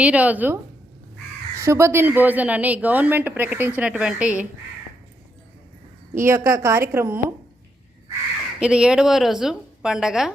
ఈరోజు శుభదిన్ భోజన్ అని గవర్నమెంట్ ప్రకటించినటువంటి ఈ యొక్క కార్యక్రమము. ఇది ఏడవ రోజు పండగ.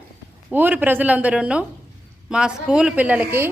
ఊరి ప్రజలందరూ మా స్కూల్ పిల్లలకి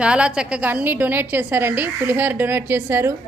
చాలా చక్కగా అన్నీ డొనేట్ చేశారండి. పులిహోర డొనేట్ చేశారు.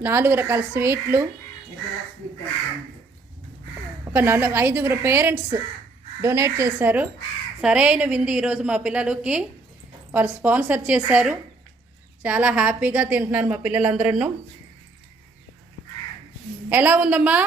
నాలుగు రకాల స్వీట్లు. ఒక నలు ఐదుగురు పేరెంట్స్ డొనేట్ చేశారు. సరైన విందు ఈరోజు మా పిల్లలకి వారు స్పాన్సర్ చేశారు. చాలా హ్యాపీగా తింటున్నారు మా పిల్లలందరూ ఎలా ఉందమ్మా?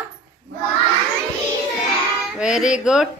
వెరీ గుడ్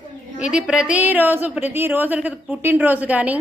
ఇది ప్రతిరోజు ప్రతిరోజు పుట్టినరోజు కానీ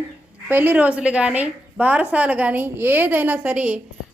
పెళ్ళి రోజులు కానీ బారసాలు కానీ ఏదైనా సరే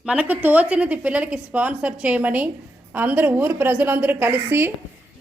మనకు తోచినది పిల్లలకి స్పాన్సర్ చేయమని అందరూ ఊరు ప్రజలందరూ కలిసి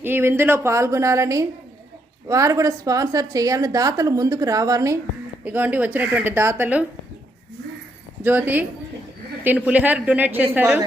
ఈ విందులో పాల్గొనాలని వారు కూడా స్పాన్సర్ చేయాలని దాతలు ముందుకు రావాలని ఇగోండి వచ్చినటువంటి దాతలు. జ్యోతి దీని పులిహార డొనేట్ చేశారు.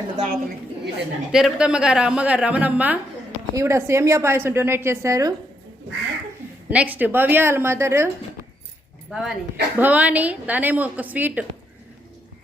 తిరుపతమ్మ గారు అమ్మగారు రమణమ్మ ఈవిడ సేమియా పాయసం డొనేట్ చేశారు. నెక్స్ట్ భవ్య వాళ్ళ మదర్ భవాని. భవానీ తనేమో ఒక స్వీట్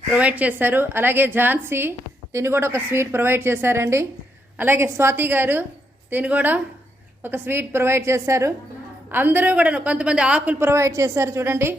ప్రొవైడ్ చేశారు. అలాగే ఝాన్సీ తిని కూడా ఒక స్వీట్ ప్రొవైడ్ చేశారండి. అలాగే స్వాతి గారు తిని కూడా ఒక స్వీట్ ప్రొవైడ్ చేశారు. అందరూ కూడా కొంతమంది ఆకులు ప్రొవైడ్ చేశారు చూడండి.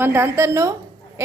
మనదంతను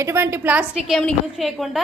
ఎటువంటి ప్లాస్టిక్ ఏమైనా యూజ్ చేయకుండా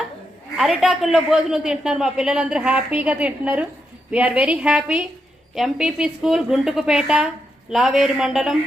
అరిటాకుల్లో భోజనం తింటున్నారు మా పిల్లలందరూ హ్యాపీగా తింటున్నారు. We are very happy MPP school Guntukupeta Laveru మండలం.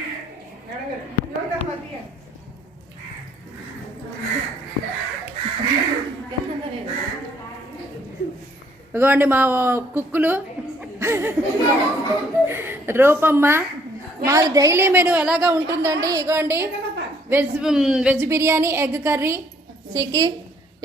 ఇదిగోండి మా కుక్కులు. రూపమ్మ. మాది డైలీ మెను ఎలాగా ఉంటుందండి ఇగోండి veg veg biryani egg curry చికి.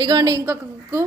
ఇగోండి ఇంకొక కుక్కు.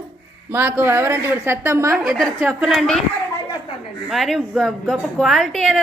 మాకు ఎవరంటే ఇప్పుడు సత్తమ్మ ఇద్దరు చెప్పులండి. మరి గొప్ప క్వాలిటీ అయిన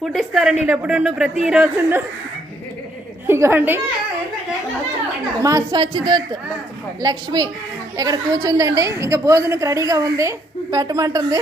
ఫుడ్ ఇస్తారండి. వీళ్ళు ఎప్పుడు ప్రతిరోజు ఇగోండి. మా స్వచ్ఛదూత్ లక్ష్మి. ఇక్కడ కూర్చుందండి. ఇంకా భోజనం రెడీగా ఉంది. పెట్టమంటుంది.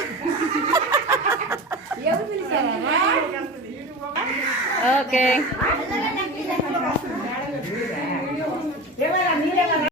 okay